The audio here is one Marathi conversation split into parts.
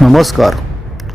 नमस्कार.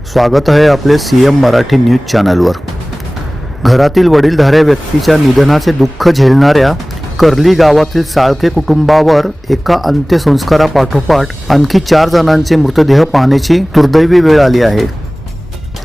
स्वागत आहे आपले सी एम मराठी न्यूज चॅनलवर. घरातील वडीलधाऱ्या व्यक्तीच्या निधनाचे दुःख झेलणाऱ्या कर्ली गावातील साळके कुटुंबावर एका अंत्यसंस्कारापाठोपाठ आणखी चार जणांचे मृतदेह पाहण्याची दुर्दैवी वेळ आली आहे.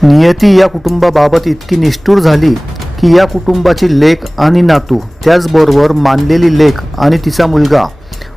नियती या कुटुंबाबाबत इतकी निष्ठूर झाली की या कुटुंबाची लेख आणि नातू त्याचबरोबर मानलेली लेख आणि तिचा मुलगा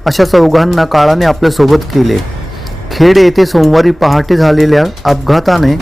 अशा चौघांना काळाने आपल्यासोबत केले. खेड येथे सोमवारी पहाटे झालेल्या अपघाताने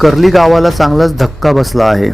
कर्ली गावाला चांगलाच धक्का बसला आहे.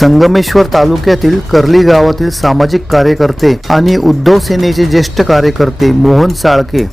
संगमेश्वर तालुक्यातील कर्ली गावातील सामाजिक कार्यकर्ते आणि उद्धव सेनेचे ज्येष्ठ कार्यकर्ते मोहन साळके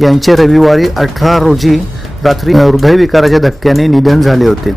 यांचे रविवारी अठरा रोजी रात्री हृदयविकाराच्या धक्क्याने निधन झाले होते.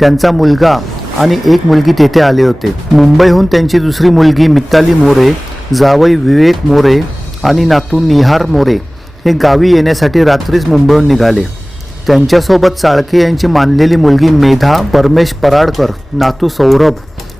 त्यांचा मुलगा आणि एक मुलगी तेथे आले होते. मुंबईहून त्यांची दुसरी मुलगी मिताली मोरे जावई विवेक मोरे आणि नातू निहार मोरे हे गावी येण्यासाठी रात्रीच मुंबईहून निघाले. त्यांच्यासोबत चाळके यांची मानलेली मुलगी मेधा परमेश पराडकर नातू सौरभ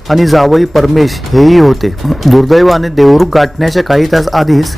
आणि जावई परमेश हेही होते. दुर्दैवाने देवरुख गाठण्याच्या काही तास आधीच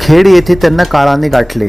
खेड येथे त्यांना काळाने गाठले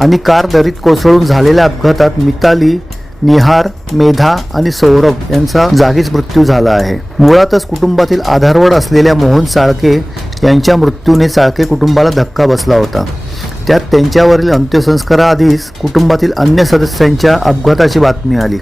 आणि कार दरीत कोसळून झालेल्या अपघातात मिताली निहार मेधा आणि सौरभ यांचा जागीच मृत्यू झाला आहे. मुळातच कुटुंबातील आधारवड असलेल्या मोहन चाळके यांच्या मृत्यूने चाळके कुटुंबाला धक्का बसला होता. त्यात त्यांच्यावरील अंत्यसंस्काराआधीच कुटुंबातील अन्य सदस्यांच्या अपघाताची बातमी आली.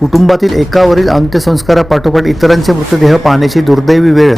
कुटुंबातील एकावरील अंत्यसंस्कारापाठोपाठ इतरांचे मृतदेह पाहण्याची दुर्दैवी वेळ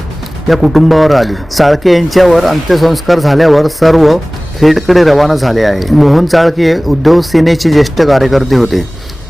या कुटुंबावर आली. साळके यांच्यावर अंत्यसंस्कार झाल्यावर सर्व खेडकडे रवाना झाले आहे. मोहन चाळके उद्धव सेनेचे ज्येष्ठ कार्यकर्ते होते.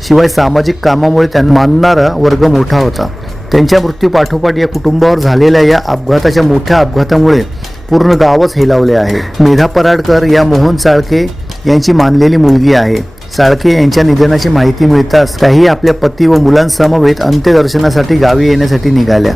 शिवाय सामाजिक कामामुळे त्यांना मानणारा वर्ग मोठा होता. त्यांच्या मृत्यूपाठोपाठ या कुटुंबावर झालेल्या या अपघाताच्या मोठ्या अपघातामुळे पूर्ण गावच हेलावले आहे. मेधा पराडकर या मोहन साळके यांची मानलेली मुलगी आहे. साळके यांच्या निधनाची माहिती मिळताच त्याही आपल्या पती व मुलांसमवेत अंत्यदर्शनासाठी गावी येण्यासाठी निघाल्या.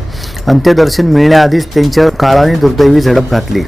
अंत्यदर्शन मिळण्याआधीच त्यांच्या काळाने दुर्दैवी झडप घातली.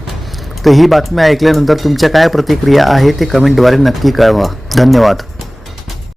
तर ही बातमी ऐकल्यानंतर तुमच्या काय प्रतिक्रिया आहे ते कमेंटद्वारे नक्की कळवा. धन्यवाद.